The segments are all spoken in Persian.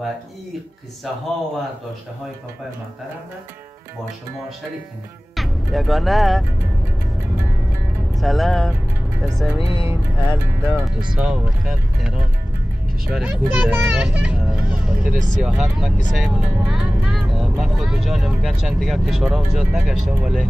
و این قصه ها و داشته های کاکای محترم را با شما شریک کنیم. یگانه. سلام. تسمین الله دوستا وطن ایران کشور خوبی ایران خاطر سیاحت ما کسای منم. من خود جانم گرچند دیگه کشورها زیاد نگشتم ولی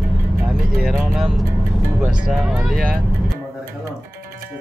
همین ایران هم خوب است عالیه. مادر کلام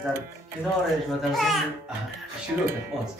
در کنارش و در زمین. شروع باز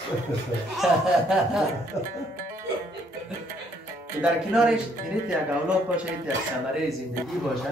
که در کنارش اینیت یک اولاد باشه یک ثمره زندگی باشه.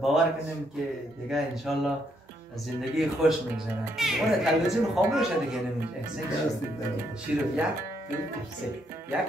باور کنیم که دیگه انشالله زندگی خوش میگذره. اون تلویزیون خاموشه دیگه نمیشه. شروع یک سه. یک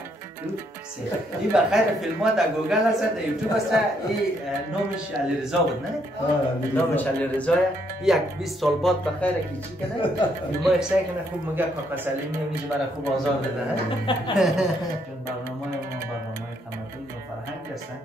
سه. این بخیر فیلم ها در گوگل هست در یوتیوب هست. این نامش علی رضا بود نه؟ نامش علی رضا. یک 20 سال بعد بخیر کی چی کنه؟ فیلم ها احسان کنه خوب میگه کاکا سلیمی میشه مرا خوب آزار داده چون برنامه ما برنامه تمدن و فرهنگ هستن.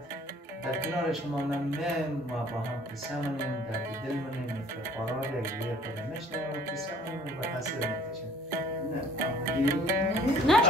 در کنار شما من میم و با هم قصه منیم در دل منیم افتخارات یک دیگه خود میشنیم و قصه منیم و تاثیر می‌کشیم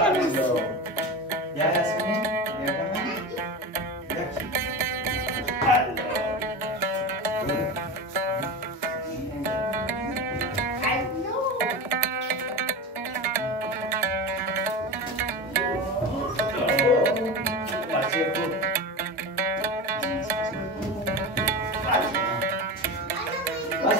نه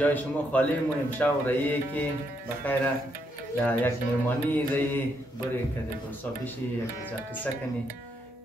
جای شما خالی مو امشب رایی که بخیر. در یک مهمانی رایی بری که دوستا بیشی یک روزه قصه کنی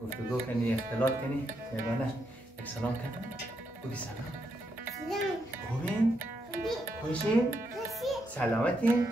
گفتگو کنی اختلاط کنی. یگانه یک سلام کنم بگی سلام. خوبین؟ خوشین؟ سلامتین؟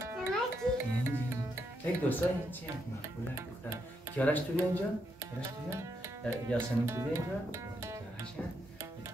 یک دوستای چی؟ هم مقبوله دختر کیارش تو بیا اینجا؟ کیارش تو بیا؟ یاسمین تو بیا اینجا؟ کیارش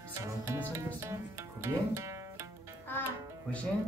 سلام کنید دوستان خوبین؟ خوشین؟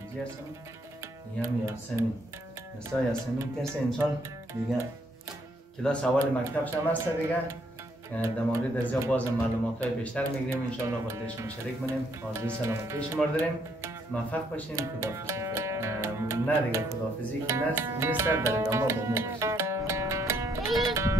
اینجا هستم میگم یاسمین مثلا یاسمین کسی انسان دیگه کلاس اول مکتبش هم هست دیگه در مورد از باز معلومات های بیشتر می‌گیریم انشالله با شما شریک منیم آرزوی سلامتی شما رو داریم موفق باشین خداحافظی نه دیگه خداحافظی که نیست نیست در ادامه با مو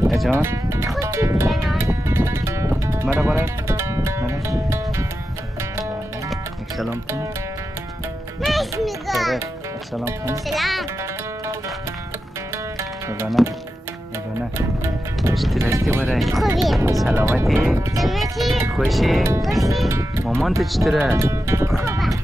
باشین جان مرا برای مرا سلام کن ناش میگم سلام کن سلام بگانه بگانه اشتی رستی برای خوبی سلامتی سلامتی خوشی خوشی مامان تو چطوره خوبه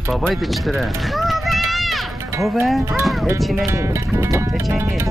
بابای تو چطوره خوبه خوبه هیچی نگی هیچی نگی ناش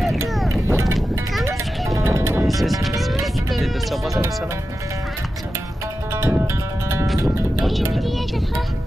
میگم خاموش کن دوستا بازم سلام یه دفعه یه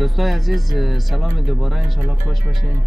دوستای عزیز سلام. دوباره انشالله خوش باشین.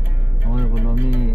آقای غلامی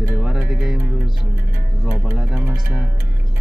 دریور دیگه امروز را بلد هم هسته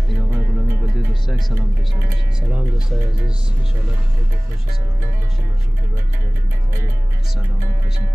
دیگه آقای غلامی بلده دوستای سلام داشته باشین. سلام دوستای عزیز. انشالله که خوب بخوش خوش سلامت باشین. باشین که بخیر سلامت باشین.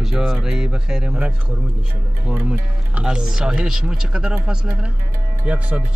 کجا؟ رایی بخیر ما؟ رفی خورمود انشالله خورمود از ساحل شما چقدر فاصله داره؟ یک ساعت و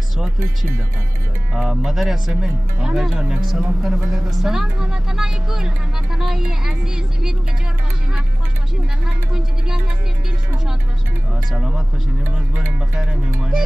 140 دقیقه مادر یاسمین آقا جان یک سلام کنه بله دوستان. سلام همتنای گل همتنای عزیز امید که جور باشین وقت خوش باشین در هر کنج دنیا هستید دلشون شاد باشین. سلامت باشین امروز بریم بخیر میمانی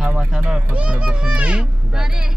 همتنای خود رو بخیم بله؟, آره. بله؟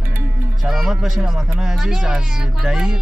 سلامت باشین همتنای عزیز از دیر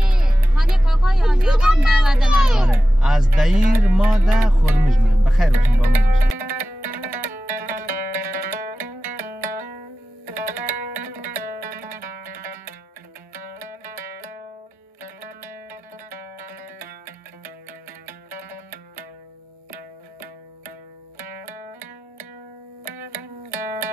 آره. از دیر ما ده خورمیش میرم. بخیر باشین با ما باشین.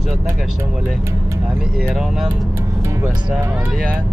زیاد نگشتم ولی همین ایران هم خوب است عالیه.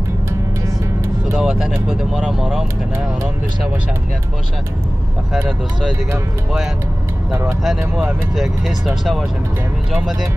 خدا وطن خود ما را آرام کنه آرام داشته باشه امنیت باشه. بخیر دوستای دیگه هم که باید در وطن ما همین تو یک حس داشته باشن که همین جا آمدیم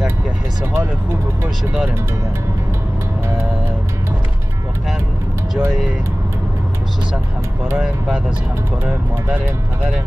یک حس و حال خوب و خوش داریم دیگه. واقعا جای خصوصا همکارایم بعد از همکارای مادرم پدرم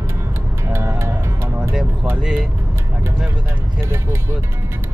اه، خانوادهم خالی. اگه می بودن خیلی خوب بود.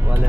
ولی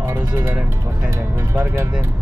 آرزو داریم که بخیر. یک روز برگردیم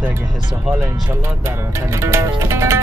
تا اگه حس و حال انشالله در وطن خود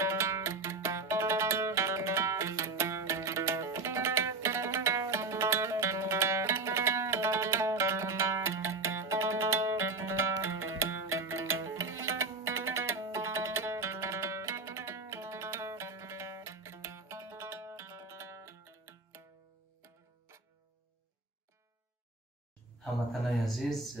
هموطنای عزیز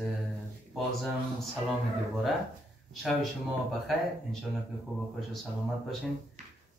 بازم سلام دوباره شب شما بخیر انشالله که خوب و خوش و سلامت باشین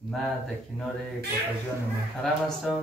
من در کنار کاکا محترم هستم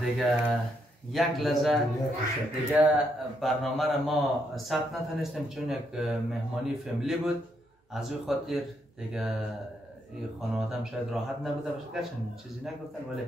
دیگه یک لحظه دیگه برنامه را ما ثبت نتونستیم چون یک مهمانی فیملی بود از او خاطر دیگه این خانواده هم شاید راحت نبوده باشه گرچه چیزی نگفتن ولی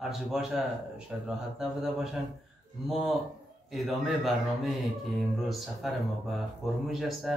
هرچی باشه شاید راحت نبوده باشن ما ادامه برنامه که امروز سفر ما به خرموج است.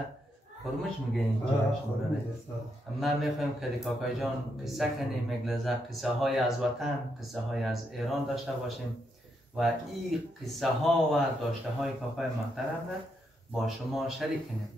خرمش میگه این جای شما را نه؟ ما می‌خوایم که کاکای جان قصه کنیم مگلزه قصه های از وطن قصه های از ایران داشته باشیم و این قصه ها و داشته های کاکای محترم را با شما شریک کنیم.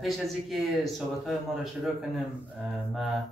پیش از اینکه صحبت های ما را شروع کنیم ما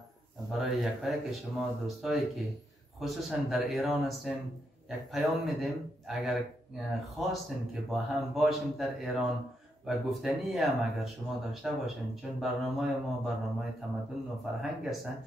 برای یک که شما دوستایی که خصوصا در ایران هستین یک پیام میدیم. اگر اه، خواستین که با هم باشیم در ایران و گفتنی هم اگر شما داشته باشین چون برنامه ما برنامه تمدن و فرهنگ هستن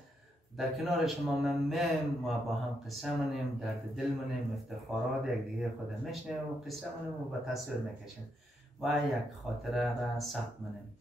در کنار شما من میم و با هم قصه منیم درد دل منیم افتخارات یک دیگه خود میشنیم و قصه منیم و به تصویر می‌کشیم و یک خاطره را ثبت منیم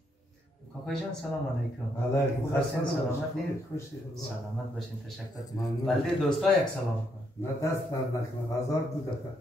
کاکای جان سلام علیکم. علیکم سلامت خوشی سلامت باشین تشکر. بلده دوستا یک سلام کن. نه دست درد نکنه هزار دو دفعه.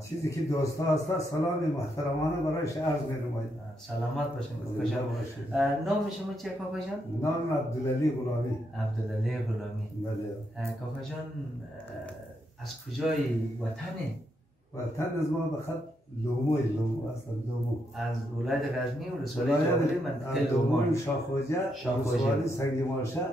چیزی که دوستا هست سلام محترمانه برایش عرض می نماید سلامت باشین کاکای جان. نام شما چیه کاکای جان؟ نام عبدالعلی غلامی. عبدالعلی غلامی. بله. کاکا جان از کجای وطنه؟ وطن از ما بخط لوموی لومو اصلا لومو از ولایت غزنی و ولسوالی جاغوری منطقه لومان لوموی شاخوجه شاخوجه. سنگی مارشه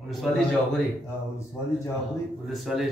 ولسوالی جاغوری ولسوالی جاغری ولسوالی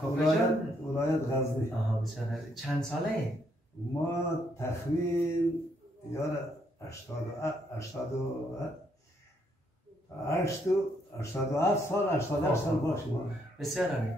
کاکا ولایت؟ ولایت غزنی آها بسیار. چند ساله؟ ما تخمین یار اشتاد و اشتاد و هشت و اشتاد و هفت سال اشتاد و هشت سال باش ما بسیار خوب.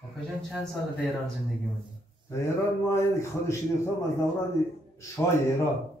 کاکا جان چند سال در ایران زندگی مونی؟ در ایران ما یعنی خود شنیختم از دوران شاه ایران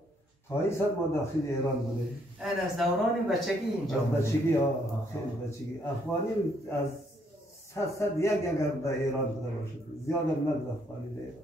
تا این سال ما داخل ایران بودیم این از دوران بچگی اینجا از بودی؟ بچگی ها. خیلی بچگی افغانی از صد صد یک اگر در ایران بوده باشد زیاد نبود افغانی در ایران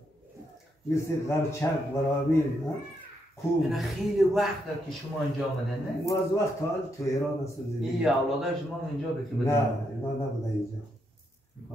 مثل غرچک ها؟ کوم اینا خیلی وقت که شما اینجا آمدن نه؟ ما از وقت حال تو ایران هستیم زندگی این اولادای شما اینجا به که بودن؟ نه اینا نبوده اینجا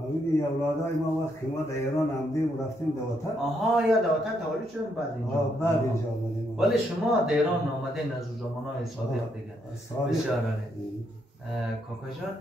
فهمیدی اولادای ما وقت که ما در ایران آمدیم و رفتیم در وطن. آها یا در وطن تولید شدن بعد اینجا. آه، بعد. اینجا آمدیم ولی شما در ایران آمدین از زمان های سابق دیگه. سابق. بسیار عالی. اه، کاکا جان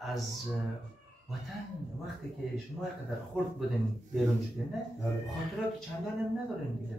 از وطن وقتی که شما قدر خرد بودین بیرون شدین نه؟ آره. خاطرات چندان هم ندارین دیگه؟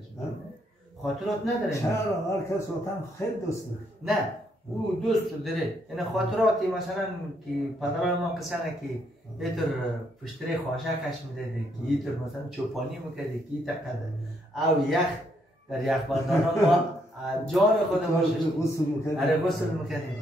خاطرات ندارین. چرا؟ هر کس وطن خیلی دوست داره. نه. او دوست داره. این خاطراتی مثلا که پدرای ما قصه که ایتر پشتری خواشکش می‌داده که ایتر مثلا چوپانی می‌کرده که ایتر قدر او یخ در یخ بندانان ما جان خود باشش غسل می‌کردیم. آره غسل می‌کردیم.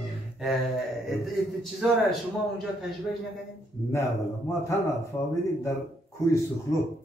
چیزا را شما اونجا تجربهش نکردیم نه والا. ما تنها فهمیدیم در کوی سخلو.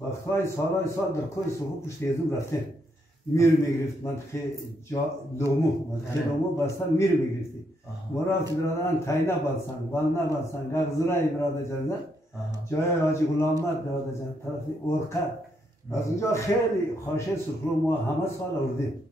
وقتهای سالهای سال در کوی سخلو پشت ازم رفتیم. میر می‌گرفت. منطقه جا لومو. منطقه. لومو بستن میر می‌گرفتی رفتیم برادران تاینا بستن ولنا بستن گغزرای برادر جان. جای حاجی غلام محمد برادر جان. طرف ارقه از اونجا خیلی خواشه سخلو ما همه سال آوردیم.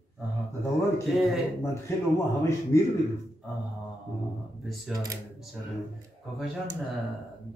دوران که. منطقه لومو همش میر می‌گرفت. بسیار بسیار کاکا جان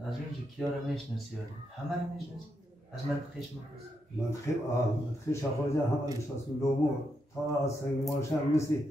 از اینجا کیا رو می‌شناسی؟ همه رو می‌شناسی؟ از منطقهش می‌پرسی. منطقه آه منطقه شاخوجه همه می‌شناسیم لومو تا از سنگ مارشم مثل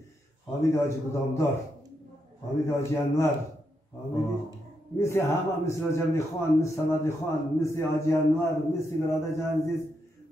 حامد حاجی گدامدار حامد حاجی انور. مثل همه مثل رجب خان مثل سمد خان مثل حاجی انور مثل برادر جان عزیز.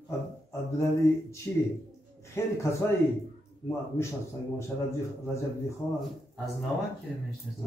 عب- عبدالعلی چی؟ خیلی کسایی ما می‌شناسیم ماشاءالله رجب خان. از ناوک که می‌شناسی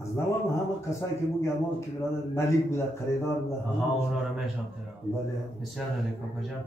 از نوام همه کسایی که بگم ما که برادر ملیک بوده قریدار بوده آها اونا رو می‌شناسی بله. بسیار عالی. کاکا جان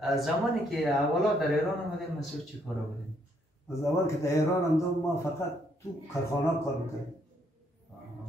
از زمانی که اولا در ایران آمدیم مسیر چی کارا بودیم؟ از اول که در ایران اندام ما فقط تو کارخانه کار می‌کردیم.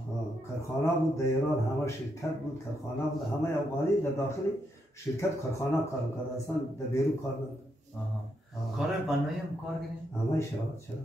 آه، کارخانه بود در ایران همه شرکت بود کارخانه بود. همه افغانی در داخلی شرکت کارخانه کار می‌کرد اصلا در بیرون کار آه. کارهای بنایی هم کار کردیم همه شما چرا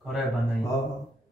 کارهای بنایی.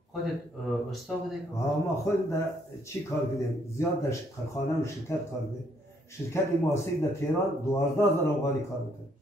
خودت استا بودی؟ آه، ما خود در چی کار کردیم؟ زیاد در کارخانه و شرکت کار کردیم. شرکت ماسیک در تهران دوازده هزار افغانی کار می‌کرد.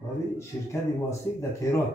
فهمیدی؟ شرکت ماسیک در تهران.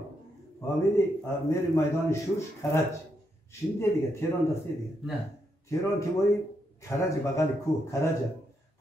فهمیدی؟ میری میدان شوش کرج. شنیده دیگه؟ تهران دسته دیگه. نه. تهران که مایی کرج بغل کو کرج.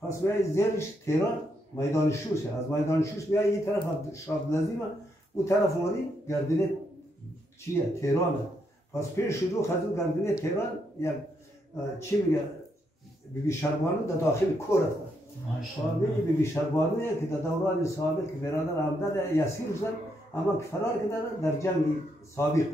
پس میای زیرش تهران میدان شوش. از میدان شوش میای این طرف شاب لازمه اون طرف ماری گردنه چیه؟ تهرانه. پس پیش شروع از اون گردنه تهران یک چی میگه؟ بیبی شربانو در داخل کور است. فهمیدی بیبی شربانویه که در دوران سابق برادر عمدد یسیر زن اما که فرار کردن در جنگ سابق.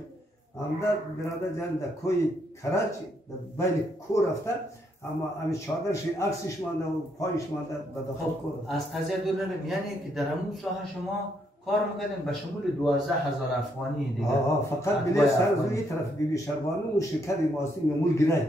هم در برادر جان در کوی کرج در بین کو رفتن اما همین چادرش عکسش مانده و پایش مانده به داخل خب رفتن. از قضیه دور یعنی که در همون شما کار می‌کردین به شمول دوازده هزار افغانی دیگه. آها فقط بله سر. روی طرف بیبی شربانو اون شرکت ماسی ممول گرای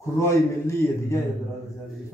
کرای ملی دیگه.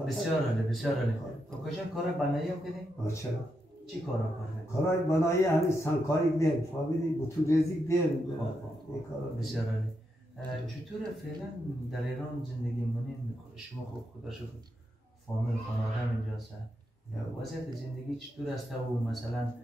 بسیار عالی بسیار عالی. کاکا جان کار بنایی هم آه، چرا؟ چی کارا کردین کارهای بنایی همین سنکاری دیم فامیلی بطور ریزی دیم خب، کارا بسیار عالی. چطور فعلا در ایران زندگی مونین شما خب خدا شکر فامیل خانواده اینجاست. وضعیت زندگی چطور است؟ و مثلا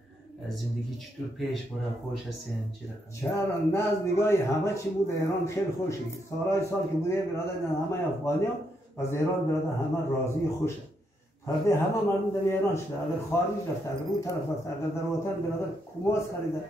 زندگی چطور پیش بره خوش هستین چی رقم چرا؟ نه از نگاه همه چی بود ایران خیلی خوشی سالهای سال که بوده برادر همه افغانی ها از ایران برادر همه راضی خوشه پرده همه مردم در ایران شده. اگر خارج رفته اگر اون طرف رفته اگر در وطن برادر کماس خریده.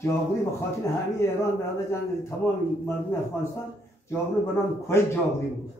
جاغوری به خاطر همه ایران برادر جان تمام مردم افغانستان جاغوری به نام کویت جاغوری بود.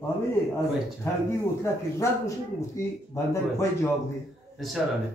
فهمیدی؟ از. تنگی و اطلاق رد می‌شد گفتی بندر. کویت. جاغوری بسیار عالی.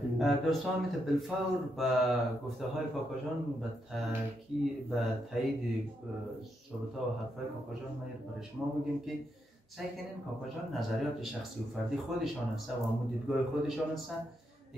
دوستان میت بالفور به گفته های کاکا جان به تاکی به تایید صحبت و حرف های کاکا جان ما برای شما بگیم که سعی کنین کاکا جان نظریات شخصی و فردی خودشان هست و همون دیدگاه خودشان هستن.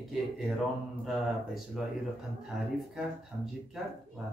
که ایران را به اصطلاح این رقم تعریف کرد تمجید کرد و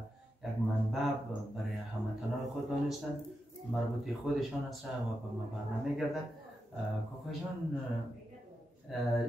یک منبع برای هموطنان خود دانستن. مربوطی خودشان هست و به برنامه کاکا جان اه،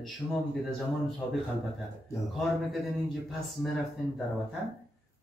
شما میگه در زمان سابق البته. کار می‌کردین اینجا پس می‌رفتین در وطن.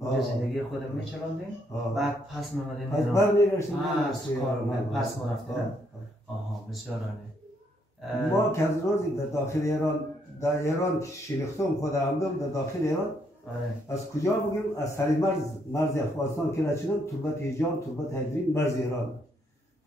اینجا. زندگی خود میچلاندین. بعد پس میمدین پس ایران. برمیگشتیم پس کار. پس آه. آها بسیار عالی. اه، ما که از روزی در داخل ایران در ایران که شناختم خود در داخل ایران. آره. از کجا بگیم؟ از سری مرز مرز افغانستان که رچیدم تربت ایجان تربت هیدرین مرز ایران.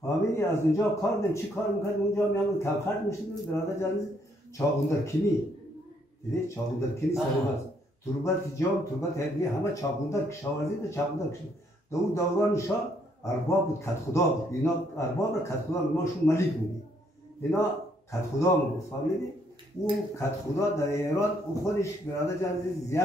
فهمیدی از اونجا کار دیم چی کار می‌کردیم؟ اونجا میامون کمخرد می‌شدیم. برادر جان چاقوندر کنی دیدی چاقوندر کنی. مرز تربت ایجان تربت هیدرین همه چاقوندر کشاورزی و چاقوندر کشاورزی در اون دوران شاه ارباب بود کت خدا بود اینا ارباب را کت خدا ماشون ملیک بودی اینا کت خدا بود فهمیدی او کت خدا در ایران او خودش برادر عزیز یک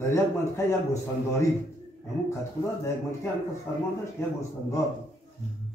در یک منطقه یک بستانداری بود همون کت خدا در یک منطقه هم که فرمان داشت یک بستاندار بود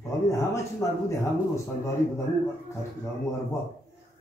فهمیدی همه چیز مربوط همون بستانداری بود همون کت خدا همون ارباب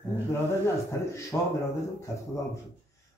برادر از طریق شاه برادر جان کت خدا هم شد.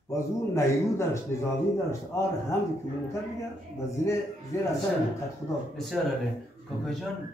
و از اون نیرو داشت نظامی داشت. آر هم که میمتر دیگر و زیر زیر اثر کت خدا بود. بسیار عالی. کاکا جان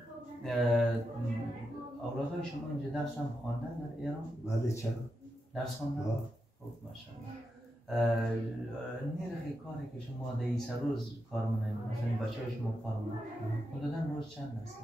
اولادهای شما اینجا درس هم خواندن در ایران؟ بله چرا؟ درس خواندن. خب ماشاءالله. نرخ کاری که شما در این سه روز کار منیم مثلا بچه های شما کار منیم حدودا روز چند هست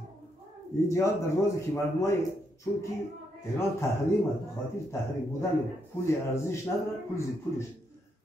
اینجا در روزی که مردم های چون که ایران تحریم است به خاطر تحریم بودن پول ارزش نداره پول زیر پولش.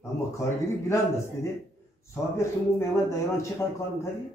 اما کارگری بلند است دیگه. سابق که مو میامد در ایران چقدر کار می‌کردی؟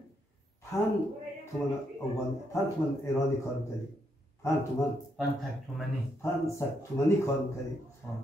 پنج تومن افغان پنج تومن ایرانی کار می‌کردی پنج تومن. پن تک تومنی. پنج صد تومنی کار می‌کردی.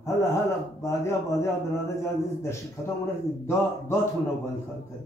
حالا حالا بعدیا بعدیا برادر جان در شرکت ها دا دا تومن افغانی کار می‌کردی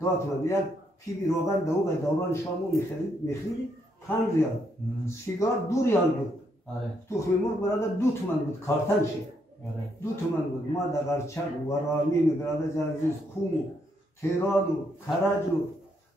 دا تومن. یک پیبی روغن در اون دوران شامو می‌خرید میخریدی. پنج ریال. سیگار دو ریال بود. آره. تخم مرغ برادر دو تومن بود کارتنشی آره. دو تومن بود. ما در قرچک و رامین و برادر عزیز کوم و تهران و کرج و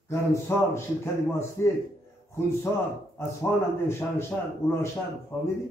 گرمسار شرکت ماستیک خونسار اصفهان هم در شهرشهر اولاشهر فهمیدی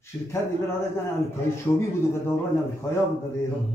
شرکت برادر جان امریکایی. چوبی بود و دوران امریکایی بود در ایران.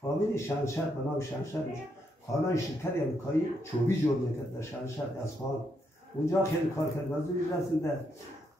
فهمیدی شهرشهر به نام شهرشهر خانه شرکت امریکایی چوبی جور می‌کرد در شهرشهر اصفهان. اونجا خیلی کار کرد. از رسیده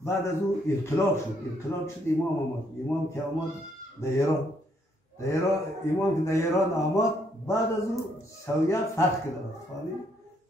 بعد از اون انقلاب شد. انقلاب شد امام آمد. امام که آمد در ایران. در ایران امام که در ایران آمد بعد از اون سویه فتح کرد. فهمید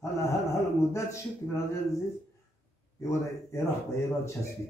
حالا حالا حالا مدت شد که برادر عزیز یه عراق به ایران چسبید.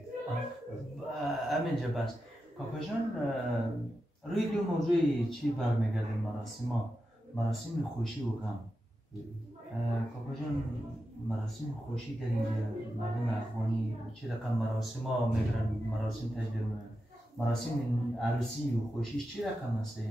همینجا بس. کاکا جان روی دو موضوع چی برمیگردیم مراسم؟ ها مراسم خوشی و غم. کاکا جان مراسم خوشی در اینجا مردم افغانی چه رقم مراسم ها میگرن مراسم تجربه؟ مراسم عروسی و خوشیش چه رقم هست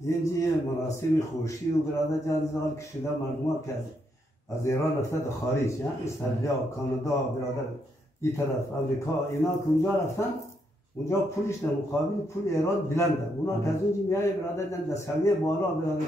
اینجا مراسم خوشی و برادر جان زال که شده مردم که از ایران رفته در خارج یا استرالیا کانادا برادر این طرف امریکا اینا که اونجا رفتن اونجا پولش در مقابل پول ایران بلنده اونا که از اونجا میای برادر جان سویه بالا برادر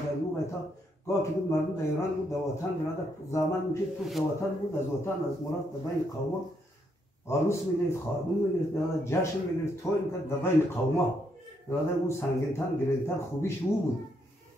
جان گاه که بود مردم در ایران بود در وطن برادر زمان می‌شد تو در وطن بود از وطن از مراد در بین قوما عروس می‌گرفت خانوم می‌گرفت برادر جشن می‌گرفت توی می‌کرد در بین قوما برادر اون سنگینتر گرینتر خوبیش او بود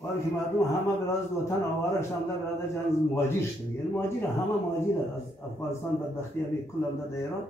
ولی که مردم همه برادر وطن آواره شدن برادر جان مهاجر شدن یعنی مهاجر همه مهاجر از افغانستان بدبختی همین کل هم در ایران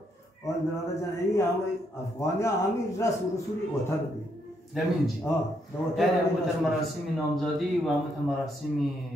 ولی برادر جان این همه افغانی همین رسم رسولی وطن بود دمینجی. یعنی و مراسم نامزادی و همون مراسم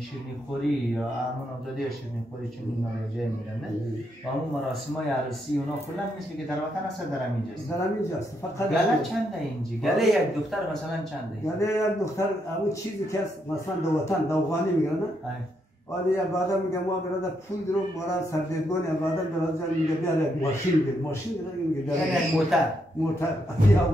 شیرینی خوری یا همون نامزادی یا شیرینی خوری چون رو جای میرن نه؟ و همون مراسم های عروسی اونا کلا مثل که در وطن هست در همینجاست در همینجاست فقط گله چنده اینجی؟ گله یک دختر مثلا چنده یعنی یک دختر همون چیزی که مثلا در وطن در افغانی میگن نه. ولی یک آدم میگه ما برادر پول درو برای سردگون یک آدم برادر میگه بیار یک ماشین بیار. ماشین میگه یک موتر. موتر.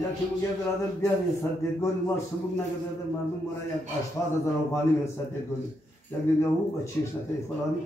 یا یکی میگه برادر بیار یک سردگون ما سلوک نگرده مردم مرا یک اشخاص هزار افغانی میره سردگون یک دیگه او با چیش نکنی فلانی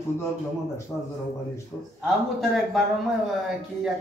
ما در اشخاص هزار افغانی اشتو همون تر یک برنامه که یک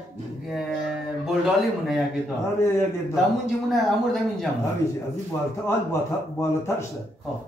بلدالی مونه یک دار آره یک دام دمونجی مونه همون دمینجا مونه همیشه از این بالاتر آن بالاتر- بالاتر شده خب.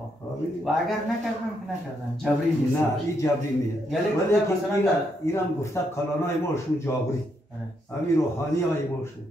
و اگر نکردم که نکردم جبری نیست نه این جبری نیست ولی که مثلا ایران در- گفته کلانای ما شون جابری. همین روحانی های ما شون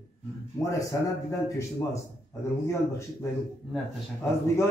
ما یک سند دیدن پیش ما هست اگر بگیان بخشید میگم نه تشکر. از نگاه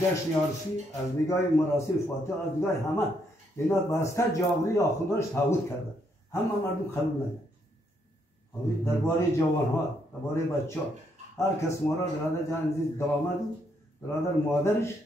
جشن عرفی از نگاه مراسم فاتحه از نگاه همه. اینا بسته جابری آخونداش تعهد کرده همه مردم نکرد. همین درباره جوان ها درباره بچه ها هر کس ما را برادر جان عزیز بود برادر مادرش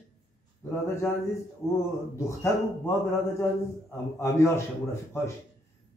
برادر جان عزیز او دختر بود با برادر جان عزیز ام- امیارش و رفیقاش.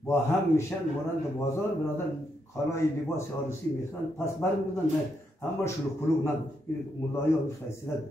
با هم میشن مانند بازار برادر کالای لباس عروسی می‌خرن پس برمیگردن نه همه شلوغ پلوغ نداره این ملایی ها میفرستیدن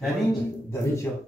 در اینجا؟ در اینجا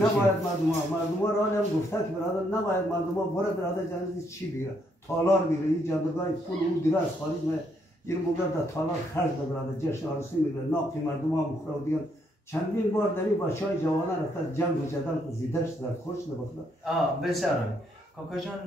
نباید مردم ها مردم ها را هم گفته که برادر نباید مردم ها برای برادر عزیز چی بگیره تالار بگیره این جندگاه پول او دیره از خارج می این موقع در تالار خرج ده برادر جشن عروسی می‌گیره ناقی مردم ها مخوره و دیگر چندین بار در این بچه های جوانه رفته جنگ و جدل زیده شده در خوش ده بخدا آه بسیار کاکا جان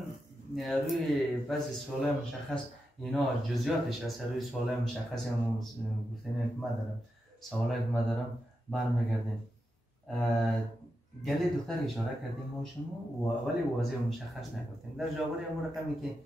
روی بعضی سوالای مشخص اینا جزئیاتش هست روی سوالای مشخصی هم گفتین که من دارم سوالایی که من دارم برمیگردیم گله دختر اشاره کردیم ما شما و ولی واضح مشخص نگفتیم در جاوری امور رقمی که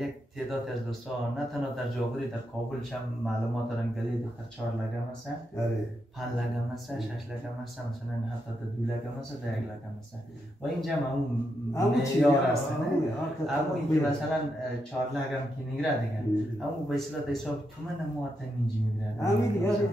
یک تعداد از دوستان نه تنها در جاوری در کابل هم معلومات دارن گله دختر چهار لگم هستن آره پنج لگم هستن شش لگم هستن مثلا حتی تا دو لگم هستن تا یک لگم هستن و اینجا هستن همون هر کس اما اینکه مثلا اه، چهار لگم که نگره دیگه. اما به اصطلاح حساب تومن ما تا اینجا می‌گیره همین دیگه.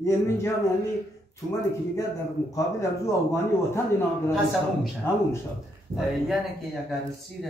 یعنی جا یعنی تومانی که میگه در مقابل از او افغانی وطن اینا همون میشه. همون میشه. یعنی که یک عروسی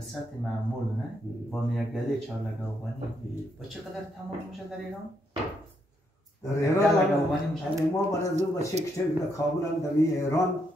سطح معمول نه؟ با یک گله چهار لگه افغانی با چقدر تمام میشه در ایران؟ در ایران میشه. یعنی ما از اون بچه کتاب در کابل هم در ایران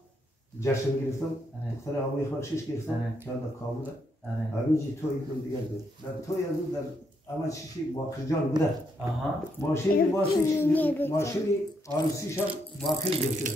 جشن گرفتم. آره. دختر آقای بخشش گرفتم. آره. که در کابل. آره. همینجی توی دو دیگر بود. در توی از اون در اما چیشی باکر جان بوده. آها. ماشین باسش ماشینی عروسیش هم باکر گرفته.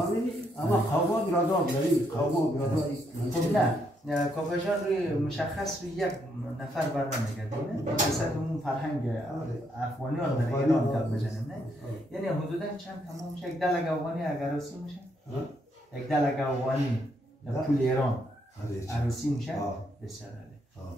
همینی. اما قوما برادر داریم قوما برادر خب نه. نه، کاکا جان روی مشخص روی یک نفر بر نمیگردیم نه؟ مثلا اون فرهنگ افغانی رو در ایران کپ بزنیم نه؟ یعنی حدودا چند تمام میشه یک دلگ افغانی اگر عروسی میشه یک دلگ افغانی در پول ایران عروسی میشه. بسیار.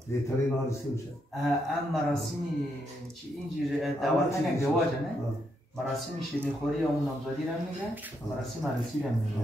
بهترین عروسی میشه اه، ام مراسمی چی اینجوری اول دعوت یک؟ دواجه نه. مراسم شیرینی خوری یا اون نامزادی رو میگه مراسم عروسی رو میگه.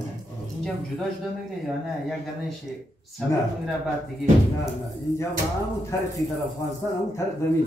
اینجا هم جدا جدا میگه یا نه یک دانش. سبب می‌گیره بعد دیگه نه نه اینجا ما همون طرفی در افغانستان همون طرف عالی.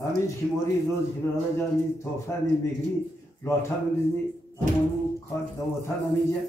همین که موری روز که برادر جان توفه میگری لاتا می‌دیدی اما اون کار همینجا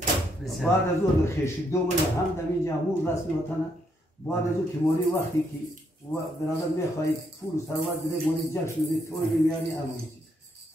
بسیار. بعد از اون خیشی دو من هم دمیجا همون رسم وطن بعد از اون که موری وقتی که و برادر می‌خواهی پول ثروت بده موری جشن بده توی میانی همون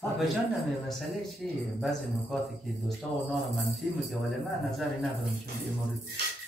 آقا جان نمی مسئله چی بعضی نکاتی که دوستا و اونا منفی میگه ولی من نظری ندارم چون این مورد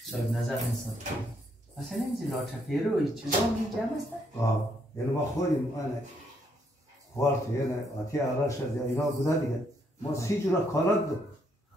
صاحب نظر نیستم مثلا این لاچکیرو این چیزا هم هستن آه یعنی ما خودیم انا خوارت یعنی آتی آراش از اینا بوده دیگه. ما سی جورا کارات دو.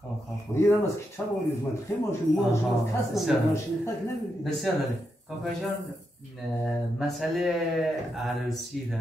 خب خب. و این هم از کتاب آوریز من؟ خیلی ماشین ما از کس. نمید ماشین بسیار عالی. کاکا جان اه، مسئله عروسی را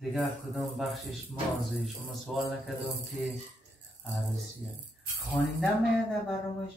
دیگه کدام بخشش ما از شما سوال نکردم که عروسی خواننده میاد در برنامه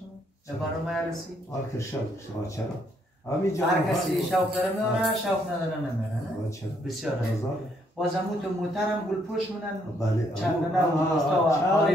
شما برنامه عروسی؟ آرکشن شما چرا؟ همین جا هر کسی شوق داره میاره شوق نداره نمیاره چرا؟ بسیار عالی. آزاد. باز همون تو موترم گلپوش مونن. بله. چند آه،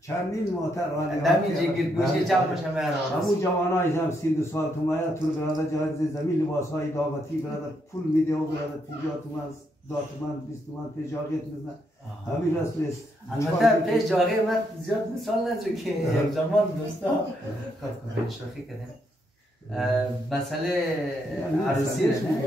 چندین موتر آلی دمی جگیر گوشی. جمعش هم میاره همون جوان های هم سی دو سال تو مایه تو برادر جهاز زمین لباس های دامتی برادر. پول میده و برادر تیجا تومن دا تومن بیست تومن تجاقیت می‌زنن همین رسم است البته پیش جاغه من زیاد مثال نجو که زمان دوستا. خب خب شوخی کردیم اه، مسئله عروسی رو نه؟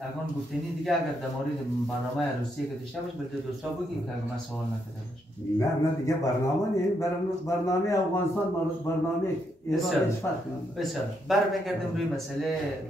اگر گفتنی دیگه اگر در مورد برنامه عروسی که داشته باش بده دوستا بگی که اگر من سوال نکرده باشم. نه نه دیگه برنامه نیست. برنامه- برنامه افغانستان بر- برنامه ایران. هیچ فرق بسیار بر بگردیم روی مسئله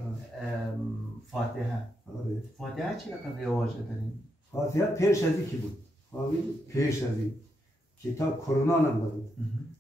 ام، فاتحه. آره. فاتحه چی رقم رواج داریم؟ فاتحه پیش از که بود؟ پیش از این. که تا کرونا نبود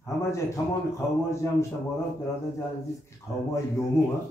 همه جای تمام قوم ها جمع شد بارا برادر عزیز که قوم های لومو ها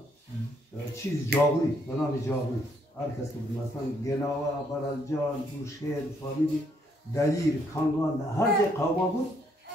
چیز جاغوی به نام جاغوی هر کس که بود مثلا گناوا برالجان بوشهر فهمیدی دلیر کانگان در هر جای قوم ها بود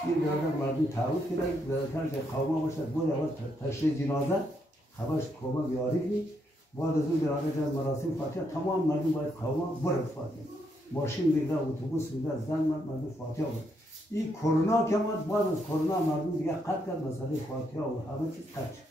این برادر مردم تعهد کرد برادر هر جای قوم ها باشد بود اول تشریح جنازه خبرش کمک یاری کنی بعد از اون برادر جان مراسم فاتحه تمام مردم باید قوم ها برد فاتحه ماشین میگه اتوبوس میگه زن مرد مردم فاتحه بود این کرونا که آمد بعد از کرونا مردم دیگه قطع کرد مسئله فاتحه و همه چیز قطع شد.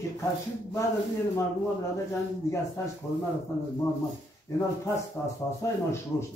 که قطع بعد از این مردم ها برادر جان دیگه از ترس کرونا رفتن ما ما اینا پس تا اساسا اینا شروع شد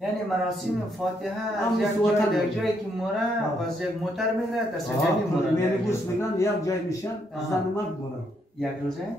یعنی مراسم فاتحه از یک جای جایی که آه. باز یک موتر میره در سجلی موره مینیبوس میگن یک جای میشن. زن مرد مونن یک روزه؟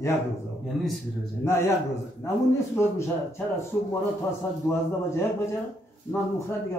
یک روز یا نیست روزه؟ نه یک روز نه اون نیست روز میشه. چرا؟ صبح مانا تا ساعت دوازده بجه یک بجه. نان مخره دیگه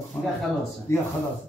خانه. دیگه خلاصه. دیگه خلاص.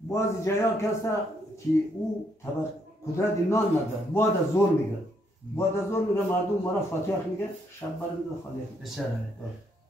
بعضی جایا کسا که او طبق قدرت نان نداره بعد از زور میگه. بعد از زور میگه مردم مرا فاتح میگه شب برمیگرده خانه بسیار عالی.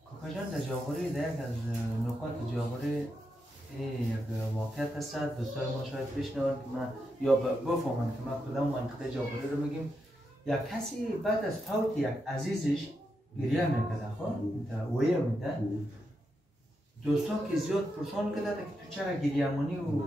کاکا جان در جاغوری در یک از نقاط جاغوری یک واقعیت هست دوستای ما شاید بشنوند که من یا ب- بفهمند که من کدام منطقه جاغوری رو میگیم. یک کسی بعد از فوت یک عزیزش گریه می‌کرده خب؟ ویه میده. دوستان که زیاد پرسان کرده که تو چرا گریه مونی و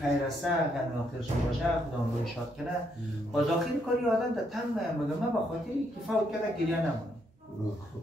خیر غم آخرشون باشه خدا رو شاد کنه. باز آخر کاری آدم در تن میگه من به خاطری که فوت کرده گریه نمونم.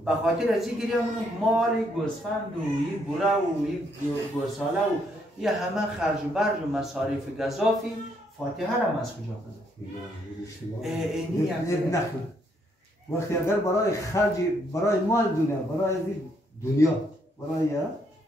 به خاطر از این گریه مال گوسفند و یک گوره و یک گوساله و یه همه خرج و برج و مصارف گذافی. فاتحه را از کجا کنه وقتی اگر برای خرج برای مال دنیا برای دنیا برای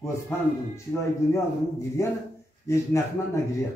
گوسفند و چیزای دنیا او گریه هیچ نکنه نگریه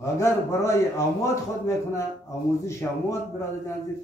و اگر برای آماد خود می‌کنه آموزش آماد برادر عزیز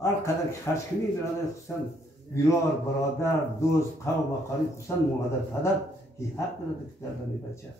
هر قدر که خرج کنی برادر خصوصا بیرار برادر دوست قوم و قریب خصوصا مادر پدر این حق داره که گردن بچه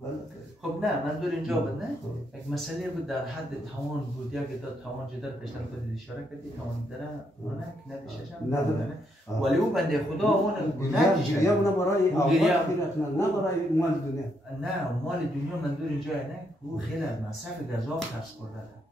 ولی خب نه منظور اینجا بود نه یک مسئله بود در حد توان بود یا که در توان جدر پیشتر خود اشاره کردی توان داره نه نداشتش هم. نداره. ولی او بنده خدا اون گریه گریه اونه برای کنه نه برای مال دنیا. نه مال دنیا منظور اینجا نه او خیلی مصرف گذاف خرج کرده ده.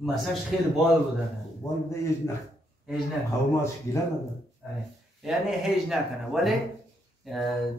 مصرفش خیلی بال بوده ده. ولی بده هیچ نه هیچ نه قوماش گیله نداره آره. یعنی هیچ نکنه. ولی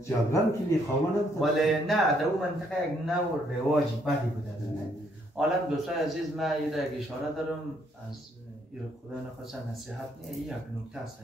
جبران قوما نبوده ولی نه در اون منطقه یک نوع رواج بدی بوده ده. حالا دوستای عزیز من یه یک اشاره دارم از این خدا نخواست نصیحت این یک نکته است.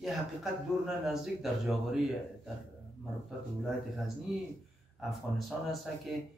یه حقیقت دور نه نزدیک در جاغوری در مربوطات ولایت غزنی افغانستان هست که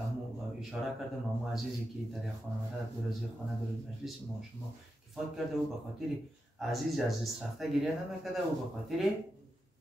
امو اشاره کردم امو عزیزی که در یک خانواده دور از خانه دور مجلس ما شما کفات کرده او به خاطر عزیز دست رفته گریه نمی‌کرده او به خاطر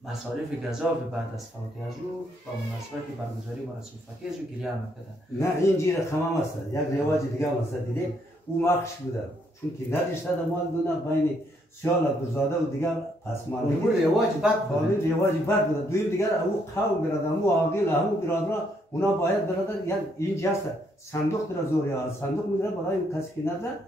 مصارف گذاف بعد از فوت از او با مناسبت برگزاری مراسم فاتی از او گریه می‌کرده نه این جیر خمام است. یک رواج دیگه هم است. دیدی او مخش بوده. چون که نداشته در مال دونه بین سیال گزاده و دیگه پس مال اون رواج بد بود رواج بد بوده. دویم دیگر او قوم برادر او عاقل همون برادر. اونا باید برادر. یک این جست صندوق در زور یا صندوق می‌گیره برای کسی که نداره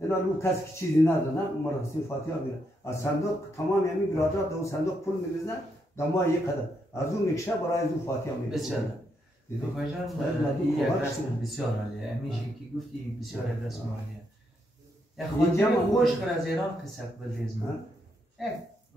اینا اون کسی که چیزی نداره نه مراسم فاتحه میره از صندوق تمام همین برادر در اون صندوق پول میریزن در یک قدم از اون می‌کشه برای از اون فاتحه میره بسیار یک رسم. بسیار عالیه همیشه که گفتی بسیار یک رسم عالیه یک خاطر خوش کن از ایران قصه بلدیز من یک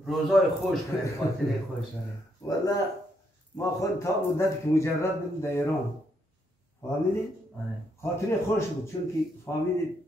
روزای خوش کن یک خاطر خوش آره والا ما خود تا مدت که مجرد بودیم در ایران فهمیدی؟ خاطر خوش بود چون که فهمیدی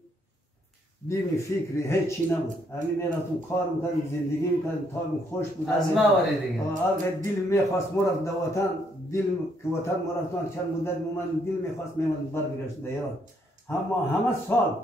بیم فکری هیچ چی نبود. همین می‌رفتم کار می‌کردم زندگی می‌کردم تا خوش بود از ما واره دیگه. اگر دل می‌خواست مرا در وطن دل که وطن رفتن چند مدت من دل می‌خواست میمون برمیگشت در ایران. همه همه سال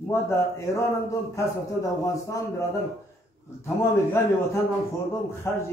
ما در ایران هم دوم پس وقتا در افغانستان برادر تمام غم وطن هم خوردم خرج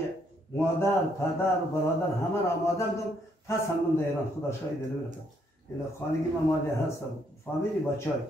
مادر پدر برادر همه را آماده دوم پس هم در ایران خدا شاید نمی‌رفتم این خانگی من مالی هستم فامیلی بچه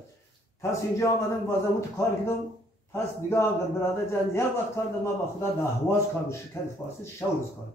پس اینجا آمدم بازم تو کار کردم پس دیگه اگر برادر جان یک وقت کار ما با خدا در حواس کار شرکت فارسی شو روز کار.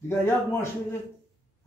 دیگه یک ماش میگه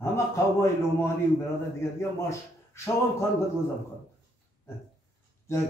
همه قومای لومانی و برادر دیگه دیگه ماش شو هم کار کرد روزم کار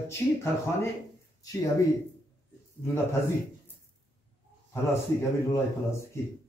چی کارخانه؟ چی ابی لوله پزی پلاستیک ابی لولای پلاستیکی.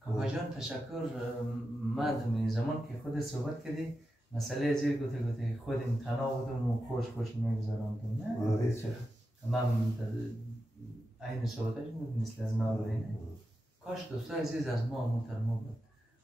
کاکا جان تشکر. مردم زمان که خود صحبت کردی مسئله از این گوته گوته خودم تنها بودم و خوش خوش میگذراندم نه؟ چه. من عین صحبتش بود مثل از ما بودین کاش دوستای عزیز از ما محترم بود.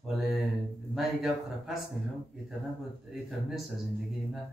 ولی من یک گپ پس میگم ایتر نبود ایتر نیست از زندگی من.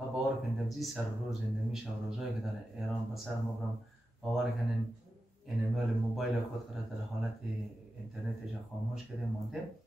من باور کندم زی سر روز زنده میشه و روزایی که در ایران به سر مبرم باور کنن این موبایل خود را در حالت اینترنتش خاموش کرده مانده.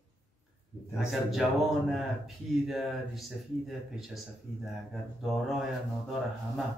اگر جوان پیر ریش سفید پیچه سفید اگر دارای نادار همه.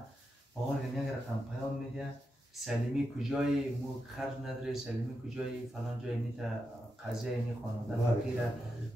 کنید یک رقم پیام میده سلیمی کجایی؟ مو خرج نداره سلیمی کجایی؟ فلان جای نیت قضیه اینی خانواده فقیره.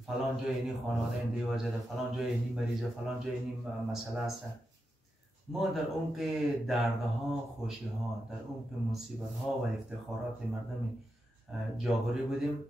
فلان جای اینی خانواده این دیو وجده فلان جای اینی مریضه. فلان جای اینی مسئله است. ما در عمق دردها خوشی ها در عمق مصیبت ها و افتخارات مردم اه، جاغوری بودیم.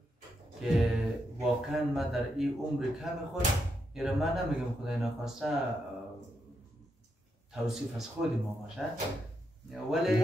که واقعا من در این عمر کم خود ایره من نمیگم خدای نخواسته توصیف از خود ما باشه ولی.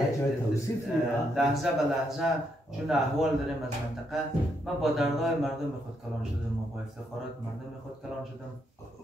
لحظه به لحظه چون احوال داریم از منطقه من با دردهای مردم خود کلان شدم و با افتخارات مردم خود کلان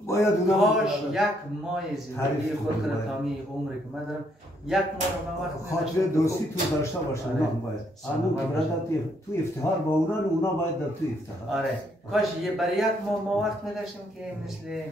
باید اونا کاش یک ماه زندگی خود کنه باید. تا می عمری که من دارم یک ماه رو من وقت خاطر. دوستی تو داشته باشه آره. نه باید باشه. برادر تو- افتخار با اونا اونا باید در تو افتخار آره کاش یه برای یک ماه ما وقت نداشتیم که مثل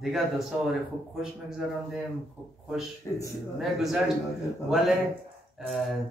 دیگه دو سال خوب خوش میگذراندیم خوب خوش میگذشت ولی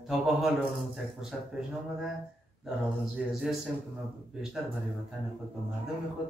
تا به حال اون تک فرصت پیش نامده در آرزوی از هستیم که ما بیشتر برای وطن خود و مردم خود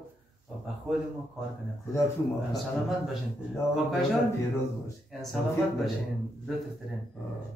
به خود ما کار کنیم خدا تو موفق سلامت باشین خدا کاکا جان پیروز باشه سلامت. باشین لطف.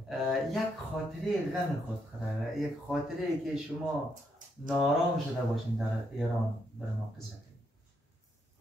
اه، یک خاطره غم خود خره یک خاطره که شما نارام شده باشین در ایران بر ما قصه کنید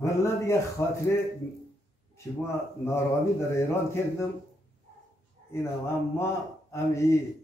والا دیگه خاطره که ما نارامی در ایران کردم این هم ما هم ای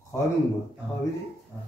خانم ما.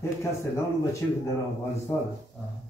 هیچ کس نام بچه در افغانستان آه.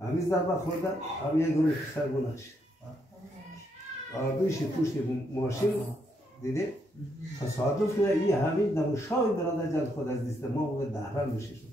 همیز ضربه خورده هم یک گروه سر گناهش آردوش پشت ماشین دیده تصادف که این همین دمشاوی برادر جان خود از دیست ما بود دهران بشه شد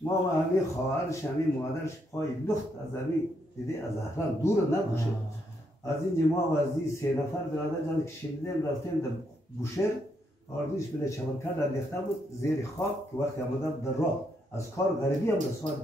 ما و همین خواهرش همین مادرش پای لخت از همین دیده از زهران دور نباشه از این ما و از این سه نفر برادر جان که شنیدیم رفتیم در بوشهر آردوش بله چمنکر در دیخته بود زیر خواب که وقتی آمدم در راه از کار غریبی هم در سوال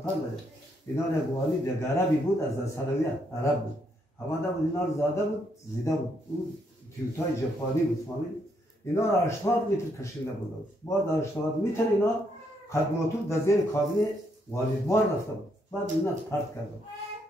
اینا یک والی در غربی بود از سنویه عرب بود. آمده بود اینا رو زاده بود زیده بود. اون تیوتای ژاپنی بود فهمید اینا رو 80 متر کشیده بود. بعد 80 متر اینا قدماتو در زیر کابینه والیدوار رفته بود. بعد اینا پرت کردم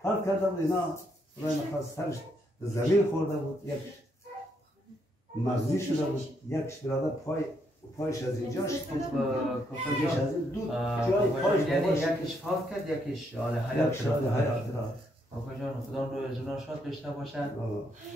پرت کردم اینا رای نخواست سرش زمین خورده بود. یک مغزی شده بود یک برادر پای پایش از اینجاش خب پایش جان از این دو جای کاکا پایش یعنی یکیش فاق کرد یکیش آل یک حیات شد. کاکا جان خدا رو از اونا شاد داشته باشد.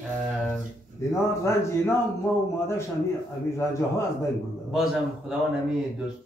اه، اینا رنج اینا ما و مادرش همی همی رنجه ها از بین برده بازم خداوند همی دوست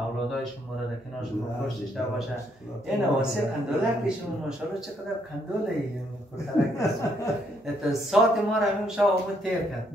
اولادای شما را در کنار شما خوش داشته باشه این واسه کندوله که شما ماشاءالله چقدر کندوله ای پرترک است. ات ساعت ما را همین شب همون تیر کرد.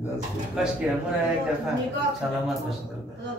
کاش که همون را یک دفعه سلامت باشید.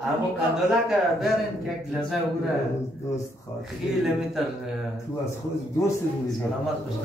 اما کندوله که برین که یک لحظه او را دوست خاطر. خیلی متر اه، تو از خود دوست میدی سلامت باشید.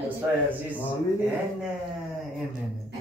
دوستای عزیز.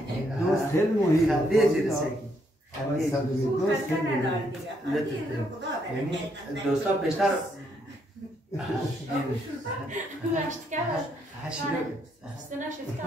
این دوست خیلی مهمه. خنده زیر سکی خنده صدقی دوست خیلی مهمه. لطف داریم یعنی دوستا بیشتر کرد.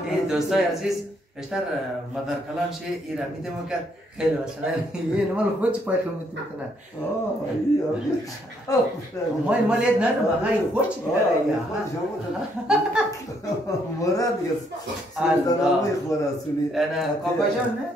این دوستای عزیز بیشتر مادر کلام شه این را میده کرد خیلی مثلا این مال خود پای خود می‌تونه آه ما این مال نه نه های خود چی دیگه مراد یه. سلطنه خوراسونی نه کاکا جان نه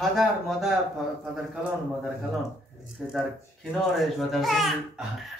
پدر مادر پدر کلان مادر کلان که در کنارش و در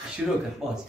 شروع کرد باز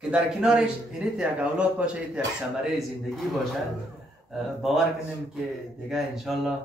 که در کنارش اینیت یک اولاد باشه اینیت یک ثمره زندگی باشه باور کنیم که دیگه انشالله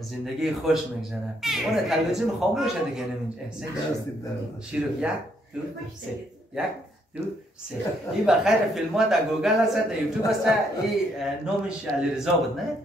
زندگی خوش میگذره. اون تلویزیون خاموشه دیگه نمیشه احسن شد. شروع یک دو سه. یک دو سه. این بخیر فیلم ها در گوگل هست در یوتیوب هست. این نامش علی رضا بود نه؟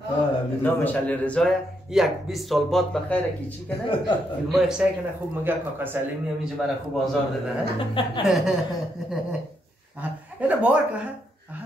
نامش علی رضا. یک 20 سال بعد بخیر کی چی کنه؟ فیلم سعی کنه. خوب میگه کاکا سلیمی هم اینجا مرا خوب آزار داده ها آها. اینه باور که ها آها،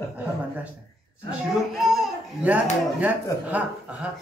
آها، آها، من داشتم شروع یک یک ها آها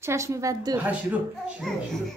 چشمی بد دو ها شروع شروع شروع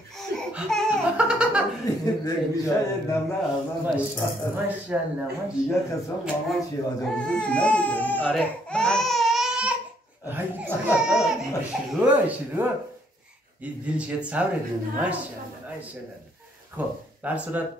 ماشاءالله ماشاءالله دیگه کسا مامان شیواز بزرگ چی نمی‌دونی آره های شروع شروع این دل چه صبر دل ماشاءالله ماشاءالله. خب بر صورت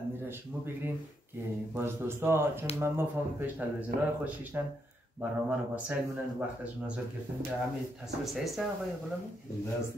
امیر شما بگیریم که باز دوستا چون من مفهم پیش تلویزیون های خود شیشتن برنامه رو با سیل مونن وقت از نظر گرفتن. همین تصویر سه است آقای غلامی؟ دست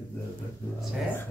چه؟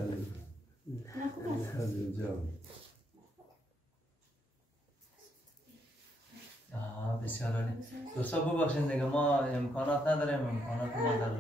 آه بسیار عالی. دوستا ببخشید دیگه ما امکانات نداریم. امکانات ما در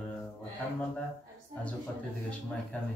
وطن مانده. از او خاطر دیگه شما کمی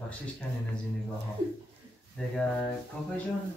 بخشش کنین از این نگاه ها دیگه کاکا جون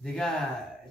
دیگه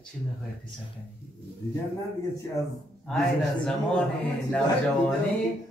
چی می‌خوای قصه کنی؟ دیگه نه دیگه چی از این از زمان نوجوانی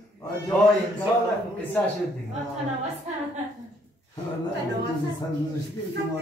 تا امسال قصه شد دیگه. نه سرنوشتی که ما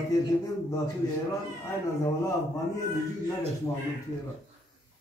داخل ایران. این از اولا افغانی وجود نداشت معمول تو ایران.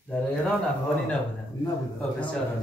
در ایران افغانی نبودن. نبودن. بسیار.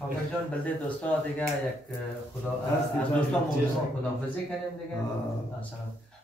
کاکا جان بلده دوستا دیگه یک خدا از. دوستا موضوع خداحافظی کنیم دیگه.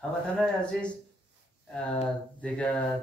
هموطنای عزیز دیگه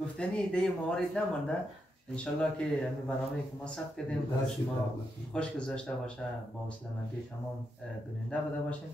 گفتنی ایده موارد نمانده. انشالله که همین برنامه که ما ثبت کردیم برای دست شما. خوش گذاشته باشه با اسلامتی تمام بیننده بوده باشین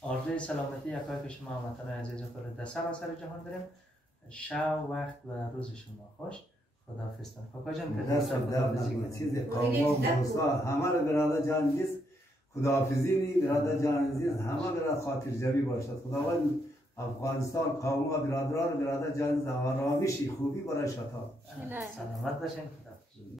آرزوی سلامتی یکایی که شما هموطنای عزیز خود در سراسر جهان داریم. شب وقت و روز شما خوش. خداحافظ کاکا جان که دست دوستا درد خداحافظی نکنه. کنید. چیز قوم موسا همه رو برادر جان نیست. خداحافظی نی برادر جان عزیز. همه برادر خاطر جوی باشد. خداوند افغانستان قوم و برادران برادر جان عزیز آرامشی خوبی برای شتا سلامت باشین. خدا